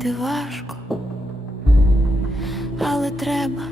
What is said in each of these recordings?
жити важко, але треба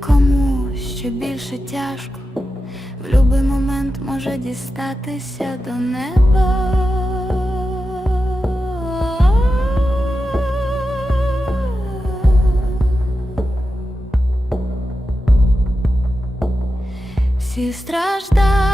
комусь ще більше тяжко. В будь-який момент може дістатися до неба. Всі страждають.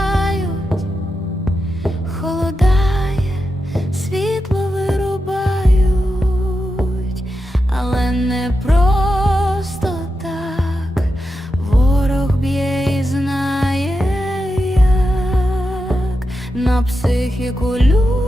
психіку люблю.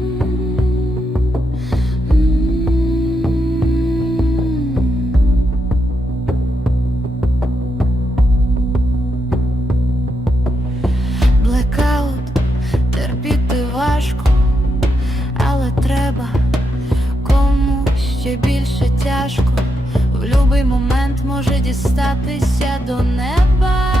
момент може дістатися до неба.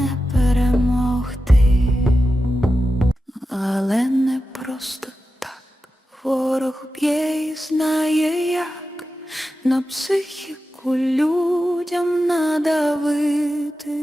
не перемогти, але не просто так. Ворог б'є і знає як на психіку людям надавити.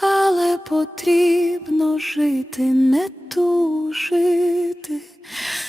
Але потрібно жити, не тужити,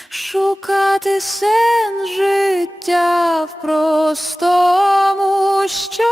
шукати сен життя в простому що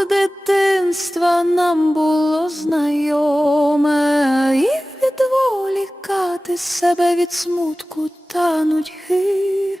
з дитинства нам було знайоме, І відволікати себе від смутку та нудьги.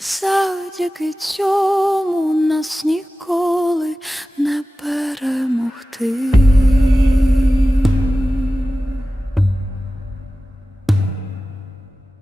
Завдяки цьому нас ніколи не перемогти.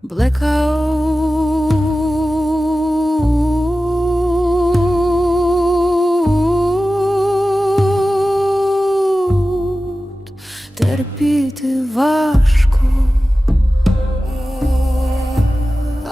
Blackout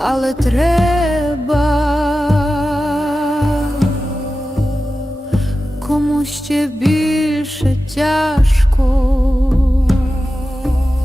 але треба кому ще більше тяжко.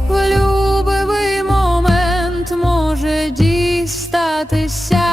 Любивий момент може Дістатися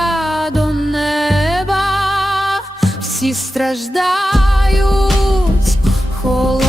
до неба, всі страждають холодно.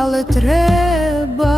але треба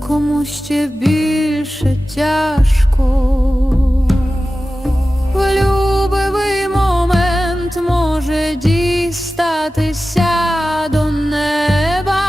кому ще більше тяжко. В любивий момент може дістатися до неба,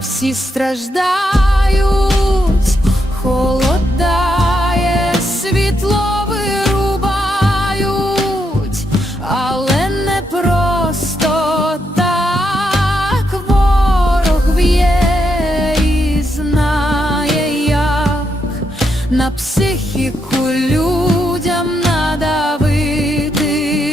всі страждали.